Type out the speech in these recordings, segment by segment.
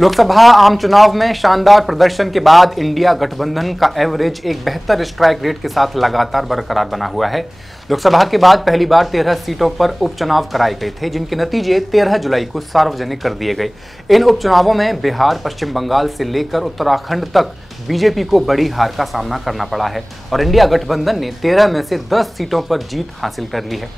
लोकसभा आम चुनाव में शानदार प्रदर्शन के बाद इंडिया गठबंधन का एवरेज एक बेहतर स्ट्राइक रेट के साथ लगातार बरकरार बना हुआ है। लोकसभा के बाद पहली बार तेरह सीटों पर उपचुनाव कराए गए थे, जिनके नतीजे 13 जुलाई को सार्वजनिक कर दिए गए। इन उपचुनावों में बिहार, पश्चिम बंगाल से लेकर उत्तराखंड तक बीजेपी को बड़ी हार का सामना करना पड़ा है और इंडिया गठबंधन ने 13 में से 10 सीटों पर जीत हासिल कर ली है।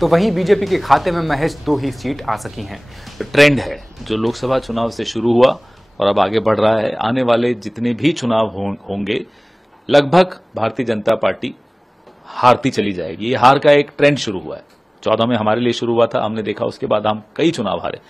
तो वहीं बीजेपी के खाते में महज दो ही सीट आ सकी हैं। ट्रेंड है, जो लोकसभा चुनाव से शुरू हुआ और अब आगे बढ़ रहा है। आने वाले जितने भी चुनाव होंगे, लगभग भारतीय जनता पार्टी हारती चली जाएगी। ये हार का एक ट्रेंड शुरू हुआ है। चौदह में हमारे लिए शुरू हुआ था हमने देखा उसके बाद हम कई चुनाव हारे।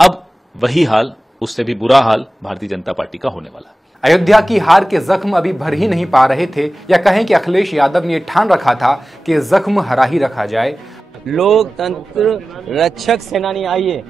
अब वही हाल उससे भी बुरा हाल भारतीय जनता पार्टी का होने वाला है। अयोध्या की हार के जख्म अभी भर ही नहीं पा रहे थे या कहें कि अखिलेश यादव ने ठान रखा था कि जख्म हरा ही रखा जाए। लोकतंत्र रक्षक सेनानी आइए।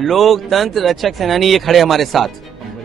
लोकतंत्र रक्षक सेनानी ये खड़े हमारे साथ।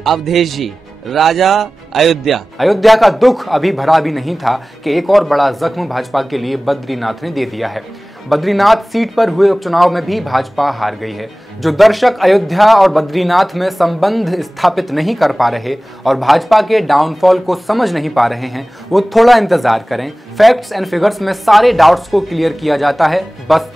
अवधेश जी राजा अयोध्या। अयोध्या का दुख अभी भरा भी नहीं था कि एक और बड़ा जख्म भाजपा के लिए बद्रीनाथ ने दे दिया है। बद्रीनाथ सीट पर हुए उपचुनाव में भी भाजपा हार गई है। जो दर्शक अयोध्या और बद्रीनाथ में संबंध स्थापित नहीं कर पा रहे और भाजपा के डाउनफॉल को समझ नहीं पा रहे हैं, वो थोड़ा इंतज़ार करें। फैक्ट्स एंड फिगर्स में सारे डाउट्स को क्लियर किया जाता है। बस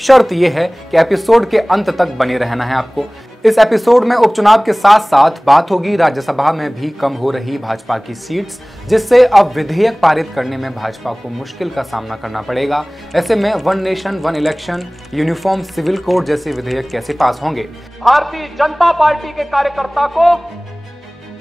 शर्त यह है कि एपिसोड के अंत तक बने रहना है आपको। इस एपिसोड में उपचुनाव के साथ साथ बात होगी। राज्यसभा में भी कम हो रही भाजपा की सीट्स, जिससे अब विधेयक पारित करने में भाजपा को मुश्किल का सामना करना पड़ेगा। ऐसे में one nation, one election, uniform civil code जैसे विधेयक कैसे पास होंगे? भारतीय जनता पार्टी के कार्यकर्ता को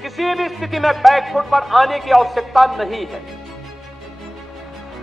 किसी भी स्थिति में बैकफुट पर आने की आवश्यकता नहीं है।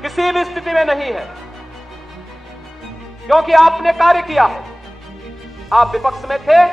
किसी भी स्थिति में नहीं है। क्योंकि आपने कार्य किया है। आप विपक्ष में थे,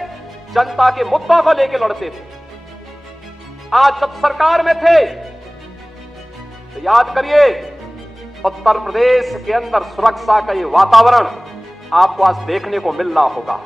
जनता के मुद्दों को लेकर लड़ते थे। आज जब सरकार में थे तो याद करिए, उत्तर प्रदेश के अंदर सुरक्षा का ये वातावरण आपको आज देखने को मिल रहा होगा।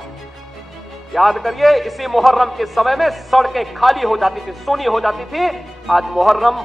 याद करिए, इसी मुहर्रम के समय में सड़कें खाली हो जाती थी, सोनी हो जाती थी। आज मुहर्रम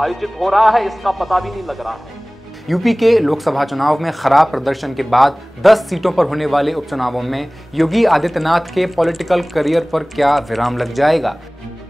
आयोजित हो रहा है, इसका पता भी नहीं लग रहा है। यूपी के लोकसभा चुनाव में खराब प्रदर्शन के बाद 10 सीटों पर होने वाले उपचुनावों में योगी आदित्यनाथ के पॉलिटिकल करियर पर क्या विराम लग जाएगा?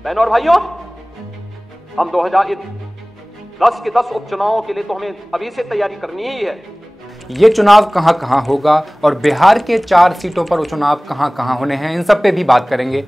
बहनों और भाइयों हम 2010 के 10 उपचुनावों के लिए तो हमें अभी से तैयारी करनी ही है। ये चुनाव कहाँ कहाँ होगा और बिहार के चार सीटों पर उपचुनाव कहाँ कहाँ होने हैं इन सब पे भी बात करेंगे।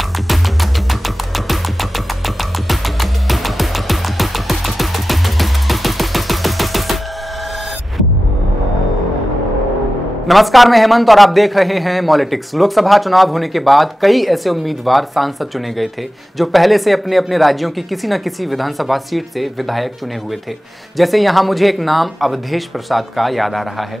नमस्कार, मैं हेमंत और आप देख रहे हैं मॉलिटिक्स लोकसभा चुनाव होने के बाद कई ऐसे उम्मीदवार सांसद चुने गए थे, जो पहले से अपने अपने राज्यों की किसी न किसी विधानसभा सीट से विधायक चुने हुए थे। जैसे यहाँ मुझे एक नाम, अवधेश प्रसाद का याद आ रहा है।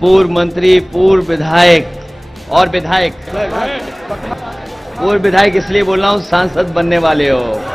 पूर्व मंत्री, पूर्व विधायक, और विधायक। पूर्व विधायक इसलिए बोल रहा हूँ, सांसद बनने वाले हो।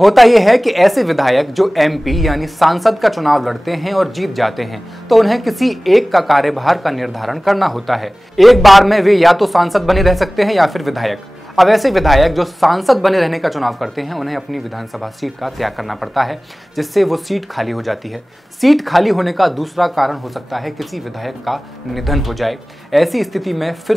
होता यह है कि ऐसे विधायक जो एमपी यानी सांसद का चुनाव लड़ते हैं और जीत जाते हैं तो उन्हें किसी एक का कार्यभार का निर्धारण करना होता है। एक बार में वे या तो सांसद बने रह सकते हैं या फिर विधायक। अब ऐसे विधायक जो सांसद बने रहने का चुनाव करते हैं, उन्हें अपनी विधानसभा सीट का त्याग करना पड़ता है, जिससे वो सीट खाली हो जाती है। सीट खाली होने का दूसरा कारण हो सकता है किसी विधायक का निधन हो जाए। ऐसी स्थिति में फिर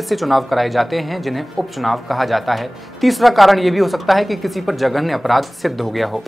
से चुनाव कराए जाते हैं, जिन्हें उपचुनाव कहा जाता है। तीसरा कारण यह भी हो सकता है कि किसी पर जघन्य अपराध सिद्ध हो गया हो।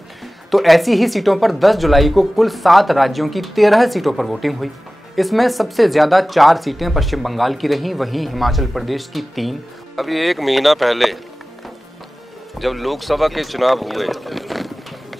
तो ऐसी ही सीटों पर 10 जुलाई को कुल सात राज्यों की तेरह सीटों पर वोटिंग हुई। इसमें सबसे ज़्यादा चार सीटें पश्चिम बंगाल की रहीं, वहीं हिमाचल प्रदेश की तीन अभी एक महीना पहले, जब लोकसभा के चुनाव हुए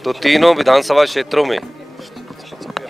तो तीनों विधानसभा क्षेत्रों में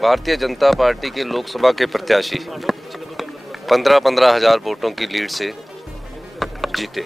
भारतीय जनता पार्टी के लोकसभा के प्रत्याशी पंद्रह पंद्रह हज़ार वोटों की लीड से जीते।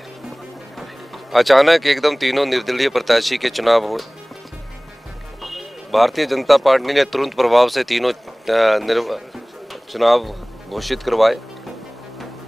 अचानक एकदम तीनों निर्दलीय प्रत्याशी के चुनाव हुए। भारतीय जनता पार्टी ने तुरंत प्रभाव से तीनों चुनाव घोषित करवाए।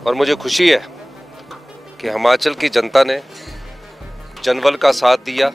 और मुझे खुशी है कि हिमाचल की जनता ने जनबल का साथ दिया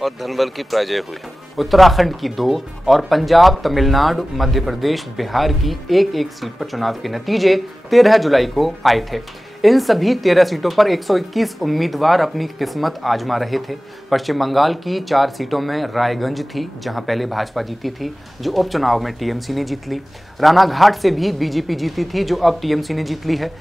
और धनबल की पराजय हुई। उत्तराखंड की दो और पंजाब, तमिलनाडु, मध्य प्रदेश, बिहार की एक एक सीट पर चुनाव के नतीजे 13 जुलाई को आए थे। इन सभी तेरह सीटों पर 121 उम्मीदवार अपनी किस्मत आजमा रहे थे। पश्चिम बंगाल की चार सीटों में रायगंज थी, जहाँ पहले भाजपा जीती थी, जो उपचुनाव में टीएमसी ने जीत ली। रानाघाट से भी बीजेपी जीती थी, जो अब टीएमसी ने जीत ली है।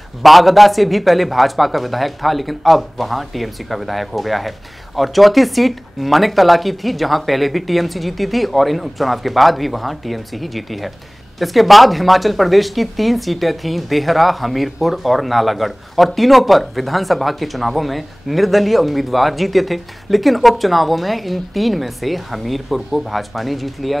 बागदा से भी पहले भाजपा का विधायक था, लेकिन अब वहाँ टीएमसी का विधायक हो गया है। और चौथी सीट मनिक तला की थी, जहाँ पहले भी टीएमसी जीती थी, और इन उपचुनाव के बाद भी वहाँ टीएमसी ही जीती है। इसके बाद हिमाचल प्रदेश की तीन सीटें थीं देहरा, हमीरपुर और नालागढ़। और तीनों पर विधानसभा के चुनावों में निर्दलीय उम्मीदवार जीते थे। लेकिन उपचुनावों में इन तीन में से हमीरपुर को भाजपा ने जीत लिया,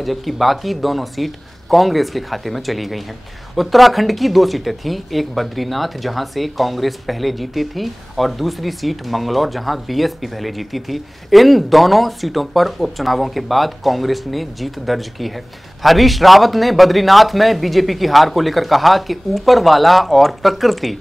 जबकि बाकी दोनों सीट कांग्रेस के खाते में चली गई हैं। उत्तराखंड की दो सीटें थीं, एक बद्रीनाथ, जहाँ से कांग्रेस पहले जीती थी, और दूसरी सीट मंगलौर, जहाँ बीएसपी पहले जीती थी। इन दोनों सीटों पर उपचुनावों के बाद कांग्रेस ने जीत दर्ज की है। हरीश रावत ने बद्रीनाथ में बीजेपी की हार को लेकर कहा कि ऊपर वाला और प्रकृति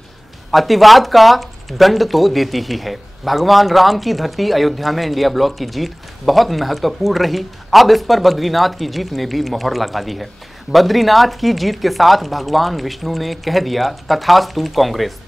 अतिवाद का दंड तो देती ही है। भगवान राम की धरती अयोध्या में इंडिया ब्लॉक की जीत बहुत महत्वपूर्ण रही। अब इस पर बद्रीनाथ की जीत ने भी मोहर लगा दी है। बद्रीनाथ की जीत के साथ भगवान विष्णु ने कह दिया, तथास्तु कांग्रेस।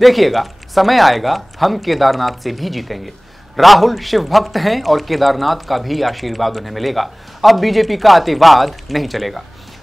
देखिएगा, समय आएगा, हम केदारनाथ से भी जीतेंगे। राहुल शिव भक्त हैं और केदारनाथ का भी आशीर्वाद उन्हें मिलेगा। अब बीजेपी का अतिवाद नहीं चलेगा।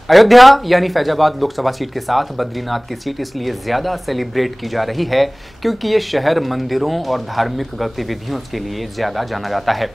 अयोध्या यानी फैजाबाद लोकसभा सीट के साथ बद्रीनाथ की सीट इसलिए ज़्यादा सेलिब्रेट की जा रही है क्योंकि ये शहर मंदिरों और धार्मिक गतिविधियों के लिए ज़्यादा जाना जाता है।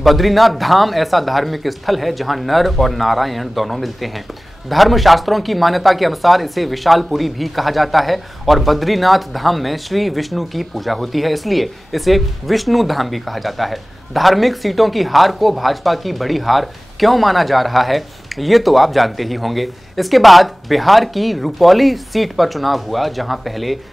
बद्रीनाथ धाम ऐसा धार्मिक स्थल है जहाँ नर और नारायण दोनों मिलते हैं। धर्म शास्त्रों की मान्यता के अनुसार इसे विशालपुरी भी कहा जाता है और बद्रीनाथ धाम में श्री विष्णु की पूजा होती है, इसलिए इसे विष्णु धाम भी कहा जाता है। धार्मिक सीटों की हार को भाजपा की बड़ी हार क्यों माना जा रहा है, ये तो आप जानते ही होंगे। इसके बाद बिहार की रुपौली सीट पर चुनाव हुआ, जहाँ पहले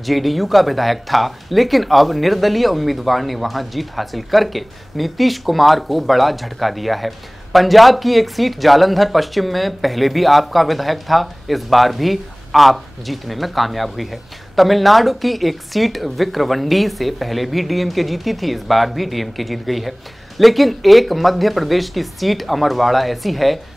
जेडीयू का विधायक था, लेकिन अब निर्दलीय उम्मीदवार ने वहाँ जीत हासिल करके नीतीश कुमार को बड़ा झटका दिया है। पंजाब की एक सीट जालंधर पश्चिम में पहले भी आपका विधायक था, इस बार भी आप जीतने में कामयाब हुई है। तमिलनाडु की एक सीट विक्रवंडी से पहले भी डीएमके जीती थी, इस बार भी डीएमके जीत गई है। लेकिन एक मध्य प्रदेश की सीट अमरवाड़ा ऐसी है,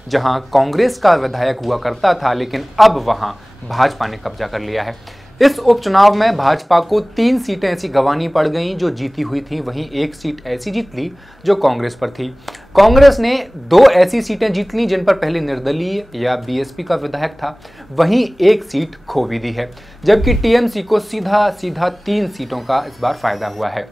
जहाँ कांग्रेस का विधायक हुआ करता था, लेकिन अब वहाँ भाजपा ने कब्जा कर लिया है। इस उपचुनाव में भाजपा को तीन सीटें ऐसी गंवानी पड़ गईं, जो जीती हुई थी, वहीं एक सीट ऐसी जीत ली, जो कांग्रेस पर थी। कांग्रेस ने दो ऐसी सीटें जीत ली, जिन पर पहले निर्दलीय या बीएसपी का विधायक था, वहीं एक सीट खो भी दी है। जबकि टीएमसी को सीधा सीधा तीन सीटों का इस बार फ़ायदा हुआ है।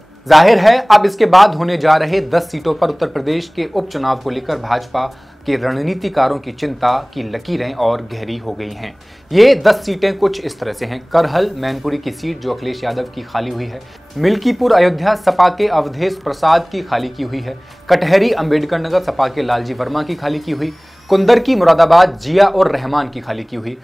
ज़ाहिर है, अब इसके बाद होने जा रहे 10 सीटों पर उत्तर प्रदेश के उपचुनाव को लेकर भाजपा के रणनीतिकारों की चिंता की लकीरें और गहरी हो गई हैं। ये दस सीटें कुछ इस तरह से हैं। करहल, मैनपुरी की सीट जो अखिलेश यादव की खाली हुई है। मिल्कीपुर, अयोध्या, सपा के अवधेश प्रसाद की खाली की हुई है। कटहरी अंबेडकर नगर, सपा के लालजी वर्मा की खाली की हुई। कुंदर की मुरादाबाद जिया और रहमान की खाली की हुई।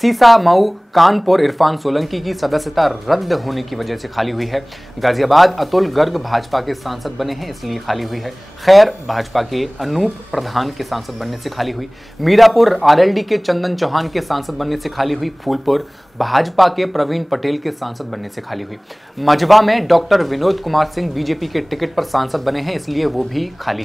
सीसा, मऊ, कानपुर, इरफान सोलंकी की सदस्यता रद्द होने की वजह से खाली हुई है। गाजियाबाद, अतुल गर्ग भाजपा के सांसद बने हैं, इसलिए खाली हुई है। खैर, भाजपा के अनूप प्रधान के सांसद बनने से खाली हुई। मीरापुर, आरएलडी के चंदन चौहान के सांसद बनने से खाली हुई। फूलपुर, भाजपा के प्रवीण पटेल के सांसद बनने से खाली हुई। मजबा में डॉक्टर विनोद कुमार सिंह बीजेपी के टिकट पर सांसद बने हैं, इसलिए वो भी खाली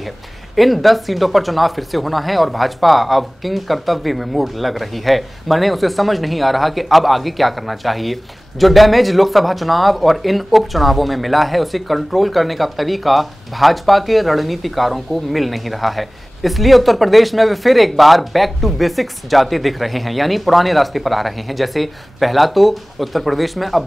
है। इन 10 सीटों पर चुनाव फिर से होना है और भाजपा अब किंग कर्तव्य में मूड लग रही है। मैंने उसे समझ नहीं आ रहा कि अब आगे क्या करना चाहिए। जो डैमेज लोकसभा चुनाव और इन उपचुनावों में मिला है, उसे कंट्रोल करने का तरीका भाजपा के रणनीतिकारों को मिल नहीं रहा है। इसलिए उत्तर प्रदेश में वे फिर एक बार बैक टू बेसिक्स जाते दिख रहे हैं, यानी पुराने रास्ते पर आ रहे हैं। जैसे पहला तो उत्तर प्रदेश में अब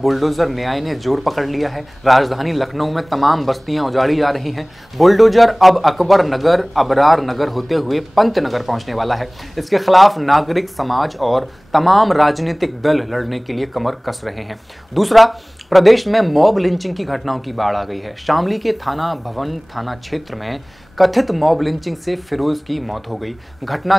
बुलडोजर न्याय ने ज़ोर पकड़ लिया है। राजधानी लखनऊ में तमाम बस्तियाँ उजाड़ी जा रही हैं। बुलडोजर अब अकबर नगर, अबरार नगर होते हुए पंत नगर पहुँचने वाला है। इसके खिलाफ नागरिक समाज और तमाम राजनीतिक दल लड़ने के लिए कमर कस रहे हैं। दूसरा प्रदेश में मॉब लिंचिंग की घटनाओं की बाढ़ आ गई है। शामली के थाना भवन थाना क्षेत्र में कथित मॉब लिंचिंग से फिरोज की मौत हो गई। घटना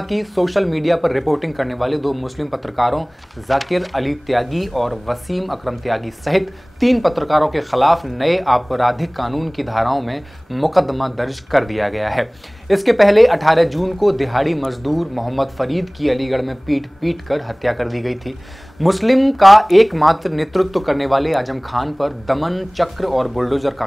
की सोशल मीडिया पर रिपोर्टिंग करने वाले दो मुस्लिम पत्रकारों, जाकिर अली त्यागी और वसीम अकरम त्यागी सहित तीन पत्रकारों के खिलाफ नए आपराधिक कानून की धाराओं में मुकदमा दर्ज कर दिया गया है। इसके पहले 18 जून को दिहाड़ी मजदूर मोहम्मद फरीद की अलीगढ़ में पीट पीट कर हत्या कर दी गई थी। मुस्लिम का एकमात्र नेतृत्व करने वाले आज़म खान पर दमन चक्र और बुलडोजर का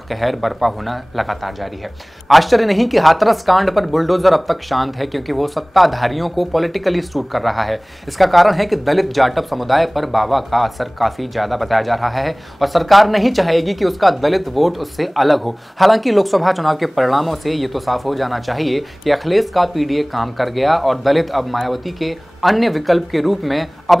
कहर बरपा होना लगातार जारी है। आश्चर्य नहीं कि हाथरस कांड पर बुलडोजर अब तक शांत है, क्योंकि वो सत्ताधारियों को पॉलिटिकली सूट कर रहा है। इसका कारण है कि दलित जाटव समुदाय पर बाबा का असर काफ़ी ज़्यादा बताया जा रहा है और सरकार नहीं चाहेगी कि उसका दलित वोट उससे अलग हो। हालाँकि लोकसभा चुनाव के परिणामों से ये तो साफ़ हो जाना चाहिए कि अखिलेश का पीडीए काम कर गया और दलित अब मायावती के अन्य विकल्प के रूप में अब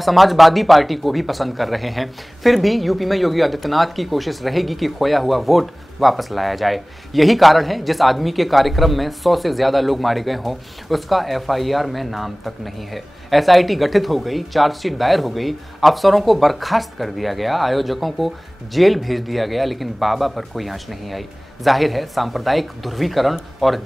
समाजवादी पार्टी को भी पसंद कर रहे हैं। फिर भी यूपी में योगी आदित्यनाथ की कोशिश रहेगी कि खोया हुआ वोट वापस लाया जाए। यही कारण है, जिस आदमी के कार्यक्रम में सौ से ज़्यादा लोग मारे गए हों, उसका एफआईआर में नाम तक नहीं है। एसआईटी गठित हो गई, चार्जशीट दायर हो गई, अफसरों को बर्खास्त कर दिया गया, आयोजकों को जेल भेज दिया गया, लेकिन बाबा पर कोई आँच नहीं आई। ज़ाहिर है, सांप्रदायिक ध्रुवीकरण और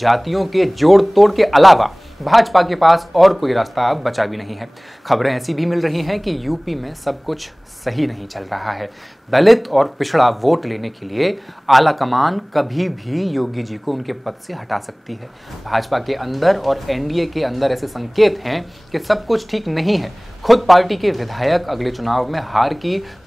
जातियों के जोड़ तोड़ के अलावा भाजपा के पास और कोई रास्ता अब बचा भी नहीं है। खबरें ऐसी भी मिल रही हैं कि यूपी में सब कुछ सही नहीं चल रहा है। दलित और पिछड़ा वोट लेने के लिए आला कमान कभी भी योगी जी को उनके पद से हटा सकती है। भाजपा के अंदर और एनडीए के अंदर ऐसे संकेत हैं कि सब कुछ ठीक नहीं है। खुद पार्टी के विधायक अगले चुनाव में हार की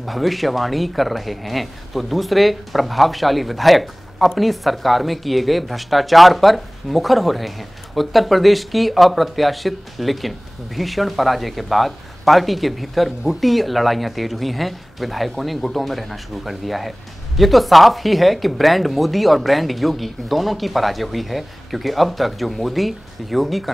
भविष्यवाणी कर रहे हैं। तो दूसरे प्रभावशाली विधायक अपनी सरकार में किए गए भ्रष्टाचार पर मुखर हो रहे हैं। उत्तर प्रदेश की अप्रत्याशित, लेकिन भीषण पराजय के बाद पार्टी के भीतर गुटी लड़ाइयाँ तेज हुई हैं। विधायकों ने गुटों में रहना शुरू कर दिया है। ये तो साफ़ ही है कि ब्रांड मोदी और ब्रांड योगी दोनों की पराजय हुई है, क्योंकि अब तक जो मोदी, योगी का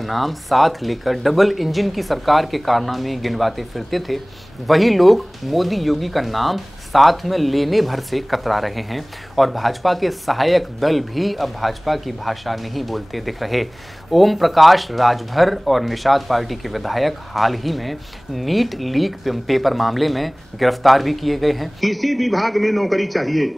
नाम साथ लेकर डबल इंजन की सरकार के कारनामे गिनवाते फिरते थे, वही लोग मोदी, योगी का नाम साथ में लेने भर से कतरा रहे हैं और भाजपा के सहायक दल भी अब भाजपा की भाषा नहीं बोलते दिख रहे। ओम प्रकाश, राजभर और निषाद पार्टी के विधायक हाल ही में नीट लीक पेपर मामले में गिरफ़्तार भी किए गए हैं। किसी विभाग में नौकरी चाहिए।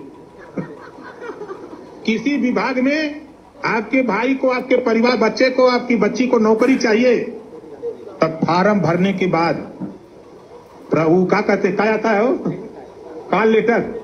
किसी विभाग में आपके भाई को, आपके परिवार, बच्चे को, आपकी बच्ची को नौकरी चाहिए। तब फार्म भरने के बाद प्रभु का कहते, क्या आता है वो कॉल लेटर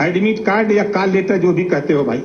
एडमिट कार्ड या कॉल लेटर जो भी कहते हो भाई।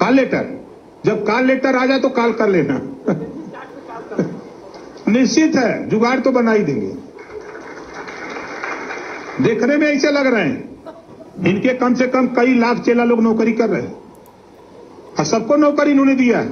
कॉल लेटर जब कॉल लेटर आ जाए तो कॉल कर लेना। निश्चित है, जुगाड़ तो बना ही देंगे। देखने में ऐसे लग रहे हैं। इनके कम से कम कई लाख चेला लोग नौकरी कर रहे हैं। और सबको नौकरी इन्होंने दिया। है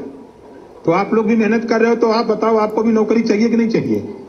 तो आप लोग भी मेहनत कर रहे हो तो आप बताओ, आपको भी नौकरी चाहिए कि नहीं चाहिए?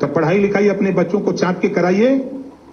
तो पढ़ाई लिखाई अपने बच्चों को चाप के कराइए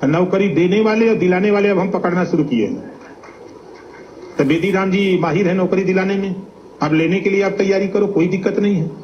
नौकरी देने वाले और दिलाने वाले अब हम पकड़ना शुरू किए हैं। तो बेदी राम जी माहिर है नौकरी दिलाने में। अब लेने के लिए आप तैयारी करो, कोई दिक्कत नहीं है।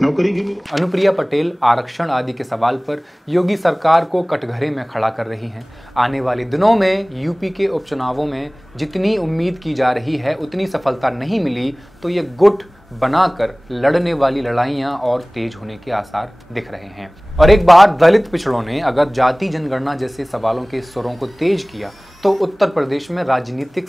नौकरी भी। अनुप्रिया पटेल आरक्षण आदि के सवाल पर योगी सरकार को कटघरे में खड़ा कर रही हैं। आने वाले दिनों में यूपी के उपचुनावों में जितनी उम्मीद की जा रही है, उतनी सफलता नहीं मिली तो ये गुट बनाकर लड़ने वाली लड़ाइयाँ और तेज होने के आसार दिख रहे हैं। और एक बार दलित पिछड़ों ने अगर जाति जनगणना जैसे सवालों के स्वरों को तेज किया तो उत्तर प्रदेश में राजनीतिक,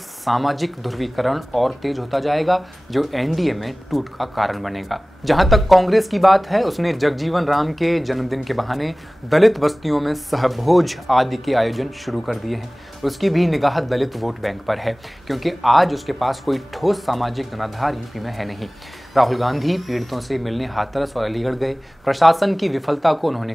सामाजिक ध्रुवीकरण और तेज होता जाएगा, जो एनडीए में टूट का कारण बनेगा। जहाँ तक कांग्रेस की बात है, उसने जगजीवन राम के जन्मदिन के बहाने दलित बस्तियों में सहभोज आदि के आयोजन शुरू कर दिए हैं। उसकी भी निगाह दलित वोट बैंक पर है, क्योंकि आज उसके पास कोई ठोस सामाजिक जनाधार यूपी में है नहीं। राहुल गांधी पीड़ितों से मिलने हाथरस और अलीगढ़ गए। प्रशासन की विफलता को उन्होंने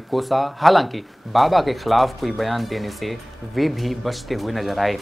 कोसा, हालाँकि बाबा के खिलाफ कोई बयान देने से वे भी बचते हुए नज़र आए।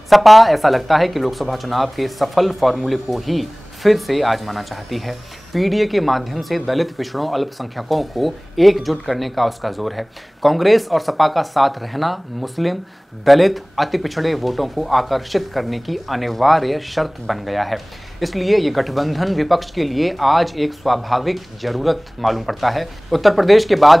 सपा, ऐसा लगता है कि लोकसभा चुनाव के सफल फॉर्मूले को ही फिर से आजमाना चाहती है। पीडीए के माध्यम से दलित पिछड़ों, अल्पसंख्यकों को एकजुट करने का उसका ज़ोर है। कांग्रेस और सपा का साथ रहना मुस्लिम, दलित, अति पिछड़े वोटों को आकर्षित करने की अनिवार्य शर्त बन गया है। इसलिए ये गठबंधन विपक्ष के लिए आज एक स्वाभाविक ज़रूरत मालूम पड़ता है। उत्तर प्रदेश के बाद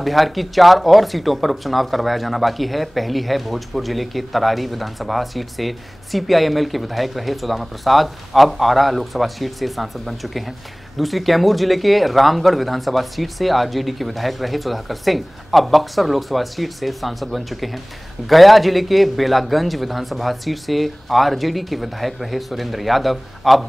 बिहार की चार और सीटों पर उपचुनाव करवाया जाना बाकी है। पहली है भोजपुर ज़िले के तरारी विधानसभा सीट से सीपीआईएमएल के विधायक रहे सुदामा प्रसाद। अब आरा लोकसभा सीट से सांसद बन चुके हैं। दूसरी, कैमूर ज़िले के रामगढ़ विधानसभा सीट से आरजेडी के विधायक रहे सुधाकर सिंह। अब बक्सर लोकसभा सीट से सांसद बन चुके हैं। गया ज़िले के बेलागंज विधानसभा सीट से आरजेडी के विधायक रहे सुरेंद्र यादव अब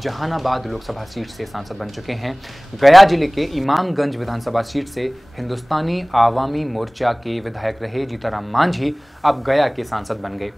जहानाबाद लोकसभा सीट से सांसद बन चुके हैं। गया ज़िले के इमामगंज विधानसभा सीट से हिंदुस्तानी आवामी मोर्चा के विधायक रहे जीताराम मांझी अब गया के सांसद बन गए।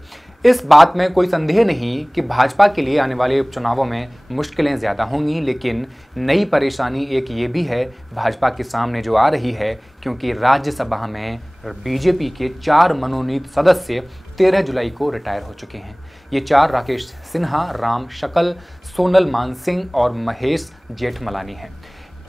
इस बात में कोई संदेह नहीं कि भाजपा के लिए आने वाले उपचुनावों में मुश्किलें ज़्यादा होंगी, लेकिन नई परेशानी एक ये भी है, भाजपा के सामने जो आ रही है, क्योंकि राज्यसभा में बीजेपी के चार मनोनीत सदस्य 13 जुलाई को रिटायर हो चुके हैं। ये चार राकेश सिन्हा, राम शकल, सोनल मान सिंह और महेश जेठमलानी हैं।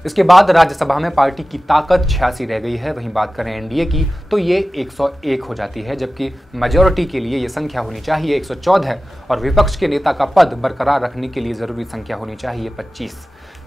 इसके बाद राज्यसभा में पार्टी की ताकत छियासी रह गई है। वहीं बात करें एनडीए की तो ये 101 हो जाती है, जबकि मेजोरिटी के लिए ये संख्या होनी चाहिए 114 और विपक्ष के नेता का पद बरकरार रखने के लिए ज़रूरी संख्या होनी चाहिए 25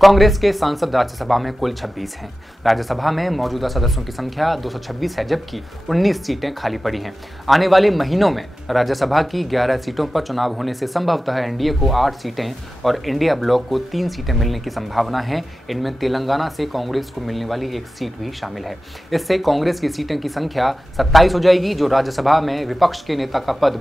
कांग्रेस के सांसद राज्यसभा में कुल 26 हैं। राज्यसभा में मौजूदा सदस्यों की संख्या 226 है, जबकि 19 सीटें खाली पड़ी हैं। आने वाले महीनों में राज्यसभा की 11 सीटों पर चुनाव होने से संभवतः एनडीए को 8 सीटें और इंडिया ब्लॉक को तीन सीटें मिलने की संभावना है। इनमें तेलंगाना से कांग्रेस को मिलने वाली एक सीट भी शामिल है। इससे कांग्रेस की सीटें की संख्या सत्ताईस हो जाएगी, जो राज्यसभा में विपक्ष के नेता का पद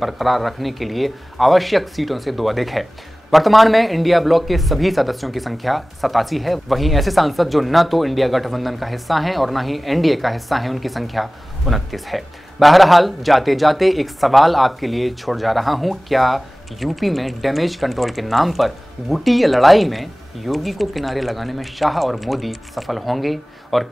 बरकरार रखने के लिए आवश्यक सीटों से दो अधिक है। वर्तमान में इंडिया ब्लॉक के सभी सदस्यों की संख्या सतासी है। वहीं ऐसे सांसद जो न तो इंडिया गठबंधन का हिस्सा हैं और न ही एनडीए का हिस्सा हैं, उनकी संख्या उनतीस है। बहरहाल जाते जाते एक सवाल आपके लिए छोड़ जा रहा हूँ। क्या यूपी में डैमेज कंट्रोल के नाम पर गुटी लड़ाई में योगी को किनारे लगाने में शाह और मोदी सफल होंगे? और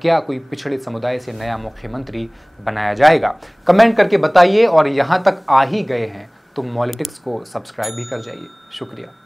क्या कोई पिछड़े समुदाय से नया मुख्यमंत्री बनाया जाएगा? कमेंट करके बताइए और यहाँ तक आ ही गए हैं। तो मॉलिटिक्स को सब्सक्राइब भी कर जाइए। शुक्रिया।